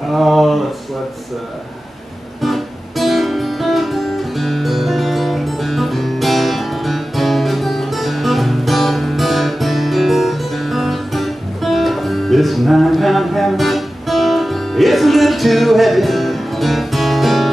Oh, let's, let's, uh. This nine pound hammer is a little too heavy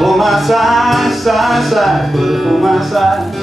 for my size, size, size, but for my size.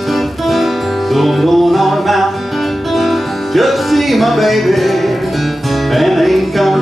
So I'm going on a mountain just to see my baby, and ain't coming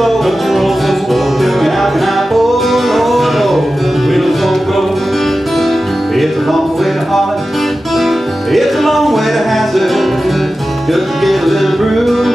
Lord, wheels don't. It's a long way to Harlan. It's a long way to Hazard. Just get a little brew,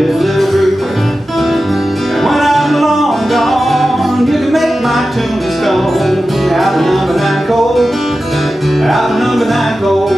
get a little brew. And when I'm long gone, you can make my tombstone out of number nine cold, out of number nine cold.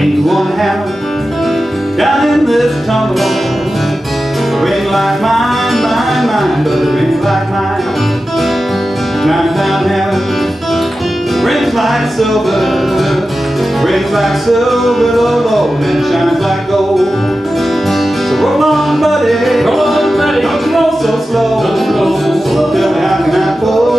Ain't hammer down in this tunnel like mine, mine, mine, but it rings like mine. Nine pound hammer rings like silver Rings like silver, oh Lord, and shines like gold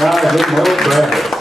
All right, big old Brad.